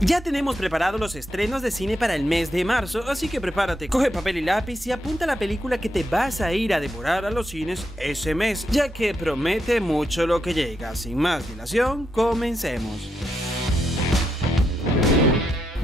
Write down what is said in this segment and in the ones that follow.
Ya tenemos preparados los estrenos de cine para el mes de marzo, así que prepárate, coge papel y lápiz y apunta la película que te vas a ir a devorar a los cines ese mes, ya que promete mucho lo que llega. Sin más dilación, comencemos.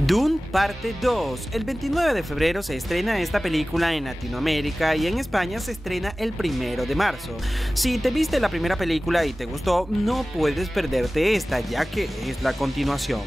Dune Parte 2. El 29 de febrero se estrena esta película en Latinoamérica y en España se estrena el 1 de marzo. Si te viste la primera película y te gustó, no puedes perderte esta ya que es la continuación.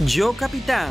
Yo Capitán.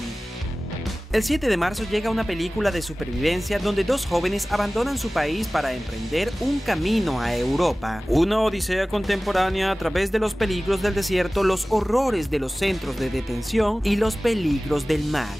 El 7 de marzo llega una película de supervivencia donde dos jóvenes abandonan su país para emprender un camino a Europa. Una odisea contemporánea a través de los peligros del desierto, los horrores de los centros de detención y los peligros del mar.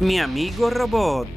Mi amigo robot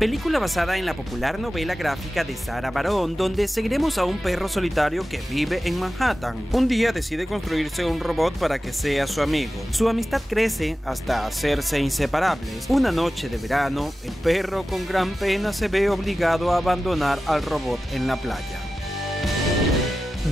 película basada en la popular novela gráfica de Sarah Baron, donde seguiremos a un perro solitario que vive en Manhattan. Un día decide construirse un robot para que sea su amigo. Su amistad crece hasta hacerse inseparables. Una noche de verano, el perro con gran pena se ve obligado a abandonar al robot en la playa.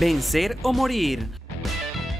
Vencer o morir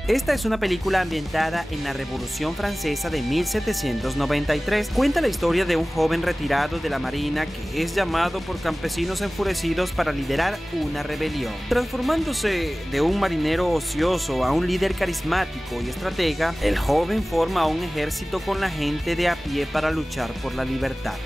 esta es una película ambientada en la Revolución Francesa de 1793. Cuenta la historia de un joven retirado de la Marina que es llamado por campesinos enfurecidos para liderar una rebelión. Transformándose de un marinero ocioso a un líder carismático y estratega, el joven forma un ejército con la gente de a pie para luchar por la libertad.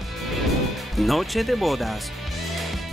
Noche de bodas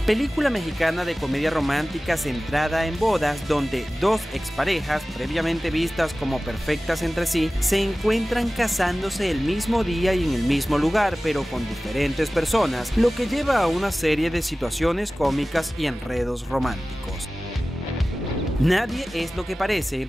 película mexicana de comedia romántica centrada en bodas donde dos exparejas, previamente vistas como perfectas entre sí, se encuentran casándose el mismo día y en el mismo lugar, pero con diferentes personas, lo que lleva a una serie de situaciones cómicas y enredos románticos. Nadie es lo que parece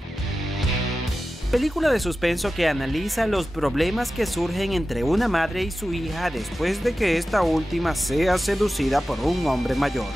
película de suspenso que analiza los problemas que surgen entre una madre y su hija después de que esta última sea seducida por un hombre mayor.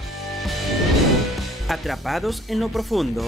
Atrapados en lo profundo.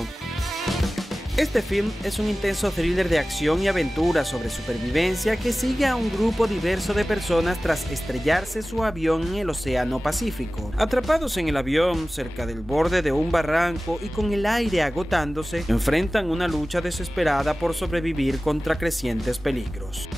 Este film es un intenso thriller de acción y aventura sobre supervivencia que sigue a un grupo diverso de personas tras estrellarse su avión en el Océano Pacífico. Atrapados en el avión, cerca del borde de un barranco y con el aire agotándose, enfrentan una lucha desesperada por sobrevivir contra crecientes peligros.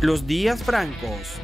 Los días francos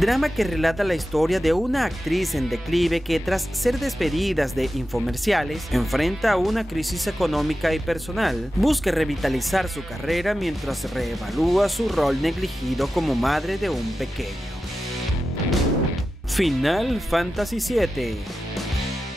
drama que relata la historia de una actriz en declive que tras ser despedidas de infomerciales enfrenta una crisis económica y personal, busca revitalizar su carrera mientras reevalúa su rol negligido como madre de un pequeño. Final Fantasy VII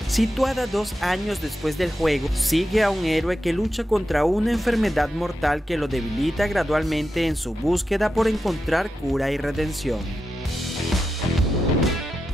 Situada dos años después del juego, sigue a un héroe que lucha contra una enfermedad mortal que lo debilita gradualmente en su búsqueda por encontrar cura y redención.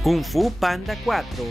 Kung Fu Panda 4.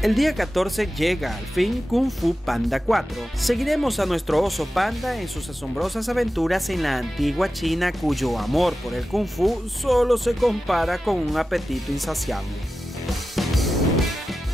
El día 14 llega al fin Kung Fu Panda 4. Seguiremos a nuestro oso panda en sus asombrosas aventuras en la antigua China cuyo amor por el Kung Fu solo se compara con un apetito insaciable.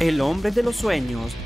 El hombre de los sueños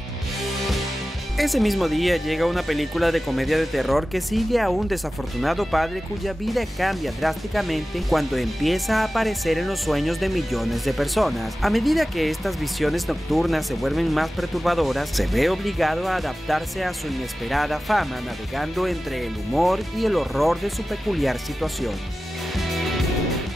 ese mismo día llega una película de comedia de terror que sigue a un desafortunado padre cuya vida cambia drásticamente cuando empieza a aparecer en los sueños de millones de personas. A medida que estas visiones nocturnas se vuelven más perturbadoras, se ve obligado a adaptarse a su inesperada fama navegando entre el humor y el horror de su peculiar situación.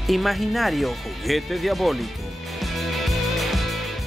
Imaginario, juguete diabólico.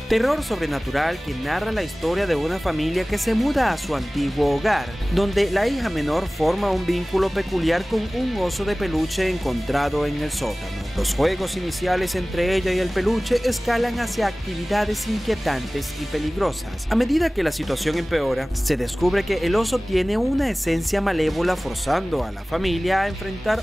Terror sobrenatural que narra la historia de una familia que se muda a su antiguo hogar, donde la hija menor forma un vínculo peculiar con un oso de peluche encontrado en el sótano. Los juegos iniciales entre ella y el peluche escalan hacia actividades inquietantes y peligrosas. A medida que la situación empeora, se descubre que el oso tiene una esencia malévola forzando a la familia a enfrentar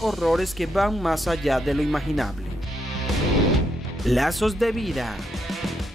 horrores que van más allá de lo imaginable. Lazos de vida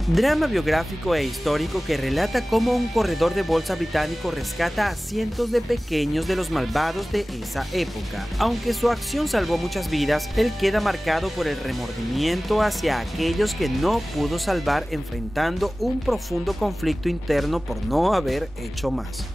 Drama biográfico e histórico que relata cómo un corredor de bolsa británico rescata a cientos de pequeños de los malvados de esa época. Aunque su acción salvó muchas vidas, él queda marcado por el remordimiento hacia aquellos que no pudo salvar enfrentando un profundo conflicto interno por no haber hecho más.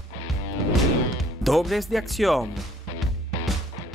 Dobles de acción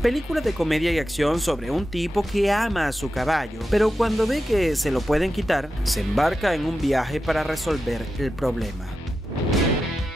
Película de comedia y acción sobre un tipo que ama a su caballo, pero cuando ve que se lo pueden quitar, se embarca en un viaje para resolver el problema.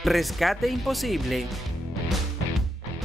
Rescate imposible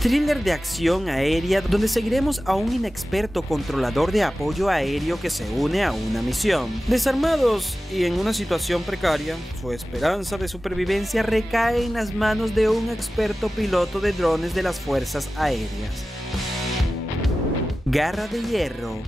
thriller de acción aérea donde seguiremos a un inexperto controlador de apoyo aéreo que se une a una misión. Desarmados y en una situación precaria, su esperanza de supervivencia recae en las manos de un experto piloto de drones de las fuerzas aéreas. Garra de Hierro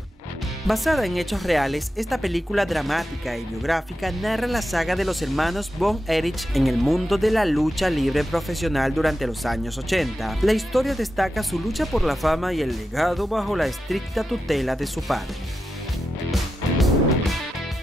Basada en hechos reales, esta película dramática y biográfica narra la saga de los hermanos Von Erich en el mundo de la lucha libre profesional durante los años 80. La historia destaca su lucha por la fama y el legado bajo la estricta tutela de su padre.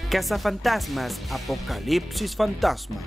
Cazafantasmas, Apocalipsis Fantasma.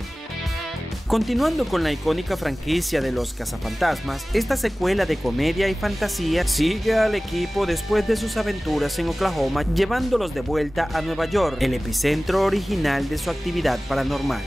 Continuando con la icónica franquicia de los cazafantasmas, esta secuela de comedia y fantasía sigue al equipo después de sus aventuras en Oklahoma, llevándolos de vuelta a Nueva York, el epicentro original de su actividad paranormal.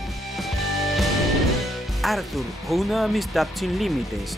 Arthur, una amistad sin límites.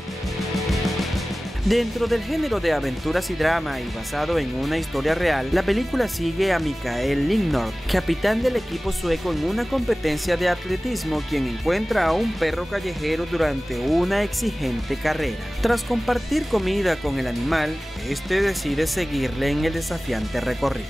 Dentro del género de aventuras y drama y basado en una historia real, la película sigue a Mikael Lignord, capitán del equipo sueco en una competencia de atletismo, quien encuentra a un perro callejero durante una exigente carrera. Tras compartir comida con el animal, este decide seguirle en el desafiante recorrido.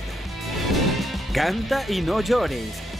Canta y no llores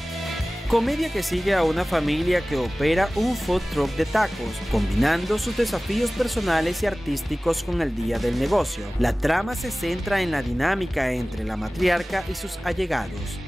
comedia que sigue a una familia que opera un food truck de tacos, combinando sus desafíos personales y artísticos con el día del negocio. La trama se centra en la dinámica entre la matriarca y sus allegados.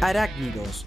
Arácnidos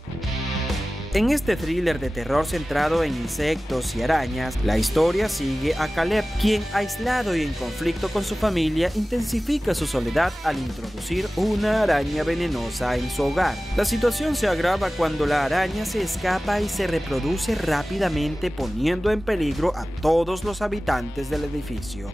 en este thriller de terror centrado en insectos y arañas, la historia sigue a Caleb, quien aislado y en conflicto con su familia intensifica su soledad al introducir una araña venenosa en su hogar. La situación se agrava cuando la araña se escapa y se reproduce rápidamente poniendo en peligro a todos los habitantes del edificio.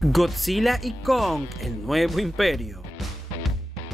Godzilla y Kong, el nuevo imperio.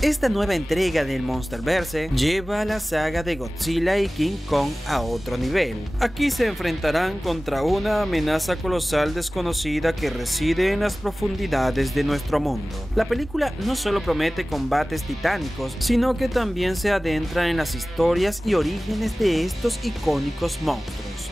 Esta nueva entrega del Monsterverse lleva a la saga de Godzilla y King Kong a otro nivel. Aquí se enfrentarán contra una amenaza colosal desconocida que reside en las profundidades de nuestro mundo. La película no solo promete combates titánicos, sino que también se adentra en las historias y orígenes de estos icónicos monstruos.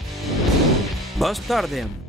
Bastardian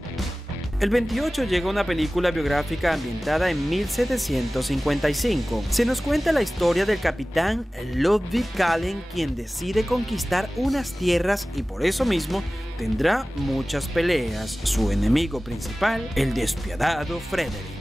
el 28 llega una película biográfica ambientada en 1755. Se nos cuenta la historia del capitán Ludwig Kallen, quien decide conquistar unas tierras y por eso mismo tendrá muchas peleas. Su enemigo principal, el despiadado Frederick.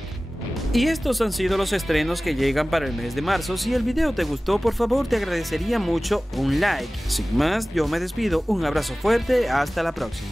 Y estos han sido los estrenos que llegan para el mes de marzo. Si el video te gustó, por favor te agradecería mucho un like. Sin más, yo me despido. Un abrazo fuerte. Hasta la próxima.